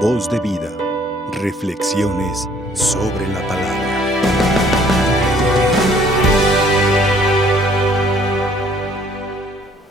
Voz de vida. Reflexiones sobre la palabra.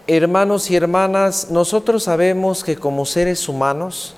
Hermanos y hermanas, nosotros sabemos que como seres humanos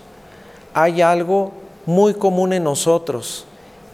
hay algo muy común en nosotros,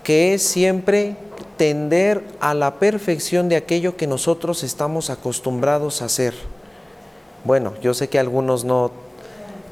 que es siempre tender a la perfección de aquello que nosotros estamos acostumbrados a hacer. Bueno, yo sé que algunos no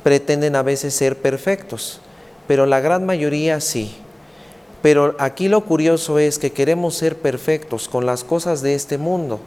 pretenden a veces ser perfectos, pero la gran mayoría sí. Pero aquí lo curioso es que queremos ser perfectos con las cosas de este mundo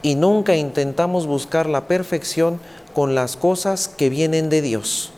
y nunca intentamos buscar la perfección con las cosas que vienen de Dios.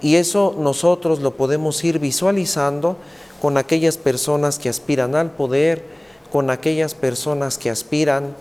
Y eso nosotros lo podemos ir visualizando con aquellas personas que aspiran al poder, con aquellas personas que aspiran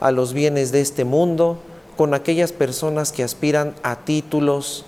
a los bienes de este mundo, con aquellas personas que aspiran a títulos,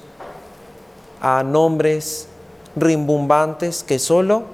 a nombres rimbombantes que solo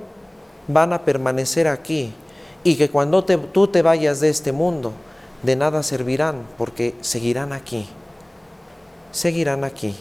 van a permanecer aquí y que cuando tú te vayas de este mundo, de nada servirán porque seguirán aquí, seguirán aquí.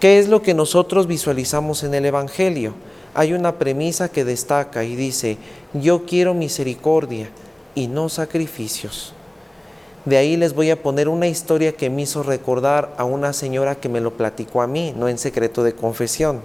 ¿Qué es lo que nosotros visualizamos en el Evangelio? Hay una premisa que destaca y dice, yo quiero misericordia y no sacrificios. De ahí les voy a poner una historia que me hizo recordar a una señora que me lo platicó a mí, no en secreto de confesión,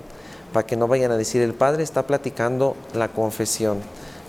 para que no vayan a decir el padre está platicando la confesión,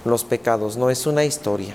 los pecados, no es una historia.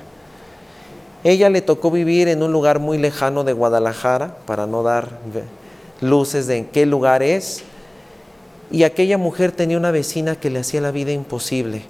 Ella le tocó vivir en un lugar muy lejano de Guadalajara, para no dar luces de en qué lugar es, y aquella mujer tenía una vecina que le hacía la vida imposible.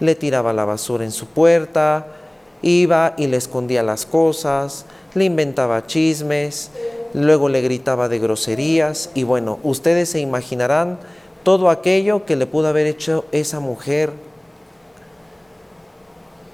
Le tiraba la basura en su puerta, Iba y le escondía las cosas, le inventaba chismes, luego le gritaba de groserías y bueno, ustedes se imaginarán todo aquello que le pudo haber hecho esa mujer,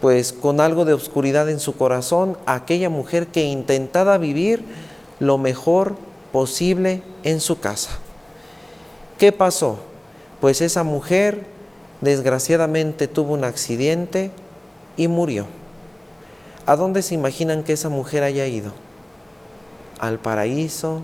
pues con algo de oscuridad en su corazón, aquella mujer que intentaba vivir lo mejor posible en su casa. ¿Qué pasó? Pues esa mujer desgraciadamente tuvo un accidente y murió. ¿A dónde se imaginan que esa mujer haya ido? ¿Al paraíso?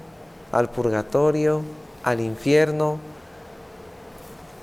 ¿Al purgatorio? ¿Al infierno?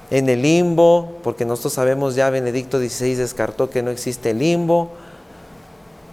¿En el limbo? Porque nosotros sabemos ya Benedicto XVI descartó que no existe el limbo.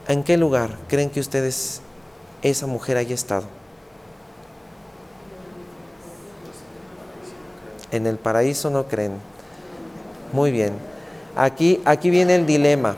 ¿En qué lugar creen que ustedes esa mujer haya estado? En el paraíso no creen. Muy bien. Aquí, aquí viene el dilema.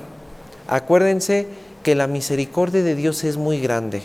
Acuérdense que la misericordia de Dios es muy grande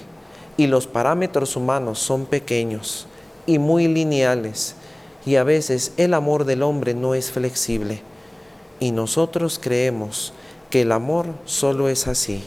y los parámetros humanos son pequeños y muy lineales y a veces el amor del hombre no es flexible y nosotros creemos que el amor solo es así,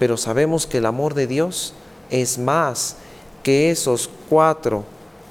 pero sabemos que el amor de Dios es más que esos cuatro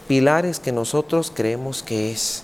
pilares que nosotros creemos que es.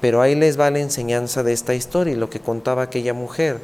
Pero ahí les va la enseñanza de esta historia y lo que contaba aquella mujer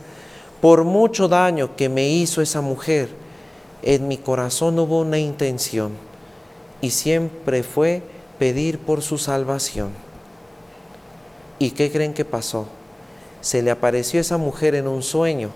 por mucho daño que me hizo esa mujer, en mi corazón hubo una intención y siempre fue pedir por su salvación. ¿Y qué creen que pasó? Se le apareció esa mujer en un sueño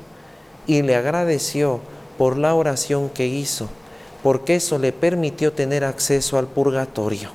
y le agradeció por la oración que hizo, porque eso le permitió tener acceso al purgatorio.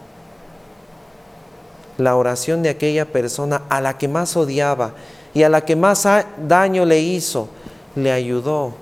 La oración de aquella persona a la que más odiaba y a la que más daño le hizo, le ayudó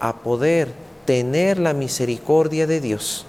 a poder tener la misericordia de Dios.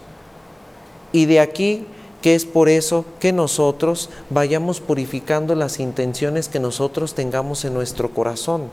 Y de aquí que es por eso que nosotros vayamos purificando las intenciones que nosotros tengamos en nuestro corazón,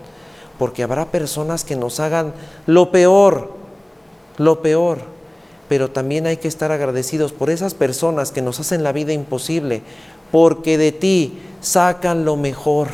porque habrá personas que nos hagan lo peor, lo peor, pero también hay que estar agradecidos por esas personas que nos hacen la vida imposible, porque de ti sacan lo mejor,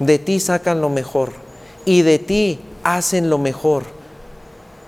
de ti sacan lo mejor y de ti hacen lo mejor.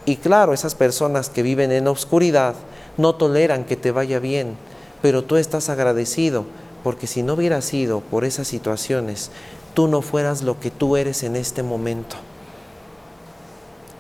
Y claro, esas personas que viven en oscuridad no toleran que te vaya bien, pero tú estás agradecido porque si no hubiera sido por esas situaciones, tú no fueras lo que tú eres en este momento.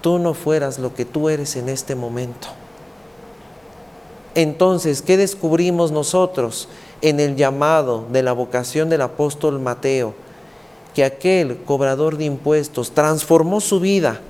Tú no fueras lo que tú eres en este momento. Entonces, ¿qué descubrimos nosotros en el llamado de la vocación del apóstol Mateo? Que aquel cobrador de impuestos transformó su vida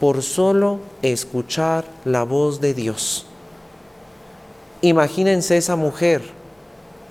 por solo escuchar la voz de Dios. Imagínense esa mujer,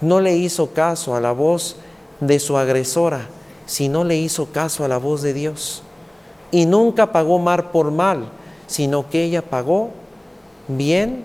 no le hizo caso a la voz de su agresora, sino le hizo caso a la voz de Dios. Y nunca pagó mal por mal, sino que ella pagó bien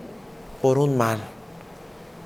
por un mal.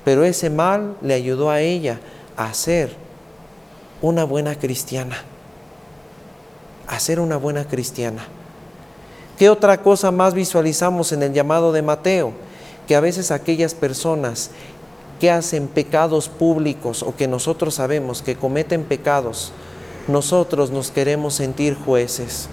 Pero ese mal le ayudó a ella a ser una buena cristiana. A ser una buena cristiana. ¿Qué otra cosa más visualizamos en el llamado de Mateo? Que a veces aquellas personas que hacen pecados públicos o que nosotros sabemos que cometen pecados, nosotros nos queremos sentir jueces.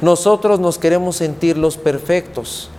Nosotros nos queremos sentir los perfectos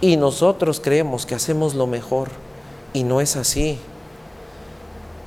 y nosotros creemos que hacemos lo mejor y no es así.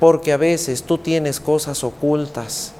Porque a veces tú tienes cosas ocultas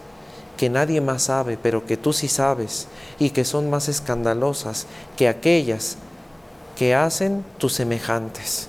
que nadie más sabe, pero que tú sí sabes y que son más escandalosas que aquellas que hacen tus semejantes.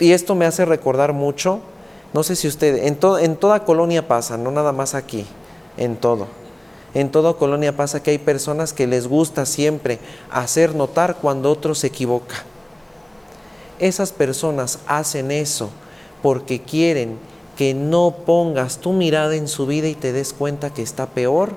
Y esto me hace recordar mucho, no sé si usted, en, en toda colonia pasa, no nada más aquí, en todo. En toda colonia pasa que hay personas que les gusta siempre hacer notar cuando otro se equivoca. Esas personas hacen eso porque quieren que no pongas tu mirada en su vida y te des cuenta que está peor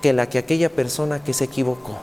que la que aquella persona que se equivocó.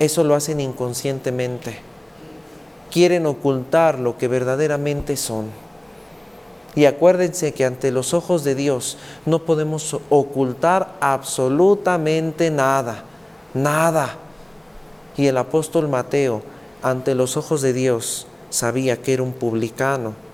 Eso lo hacen inconscientemente. Quieren ocultar lo que verdaderamente son. Y acuérdense que ante los ojos de Dios no podemos ocultar absolutamente nada, nada. Y el apóstol Mateo, ante los ojos de Dios, sabía que era un publicano,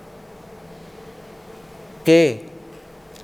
que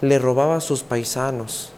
le robaba a sus paisanos,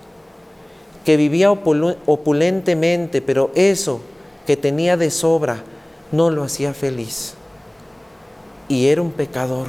que vivía opulentemente, pero eso que tenía de sobra no lo hacía feliz. Y era un pecador.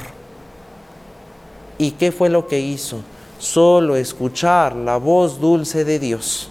¿Y qué fue lo que hizo? Solo escuchar la voz dulce de Dios.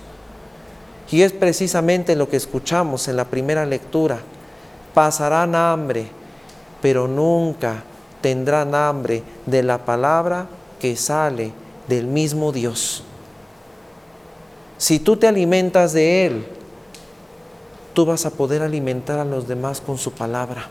Y es precisamente lo que escuchamos en la primera lectura. Pasarán hambre, pero nunca tendrán hambre de la palabra que sale del mismo Dios. Si tú te alimentas de Él, tú vas a poder alimentar a los demás con su palabra,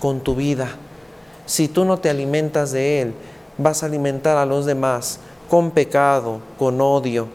con tu vida. Si tú no te alimentas de Él, vas a alimentar a los demás con pecado, con odio,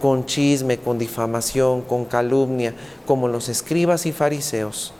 con chisme, con difamación, con calumnia, como los escribas y fariseos,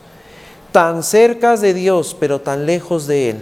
tan cerca de Dios, pero tan lejos de Él.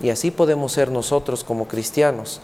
Y así podemos ser nosotros como cristianos,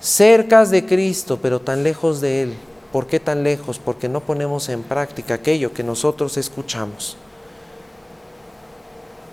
cercas de Cristo, pero tan lejos de Él. ¿Por qué tan lejos? Porque no ponemos en práctica aquello que nosotros escuchamos.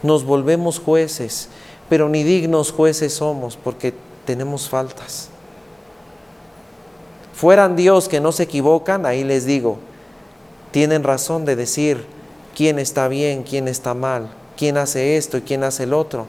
Nos volvemos jueces, pero ni dignos jueces somos porque tenemos faltas. Fueran Dios que no se equivocan, ahí les digo, tienen razón de decir quién está bien, quién está mal, quién hace esto y quién hace el otro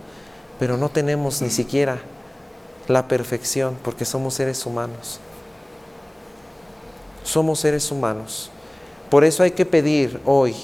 pero no tenemos ni siquiera la perfección porque somos seres humanos. Somos seres humanos. Por eso hay que pedir hoy.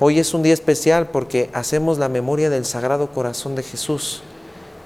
Hoy es un día especial porque hacemos la memoria del Sagrado Corazón de Jesús.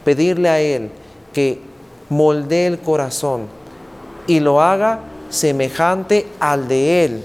Pedirle a Él que moldee el corazón y lo haga semejante al de Él,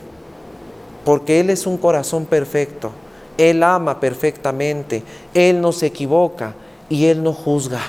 porque Él es un corazón perfecto. Él ama perfectamente, Él no se equivoca, y Él no juzga.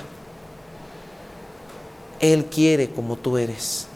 Él quiere como tú eres.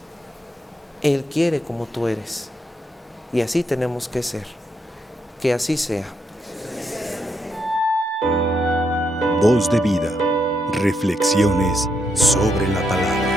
Él quiere como tú eres. Y así tenemos que ser. Que así sea. Voz de vida. Reflexiones sobre la palabra.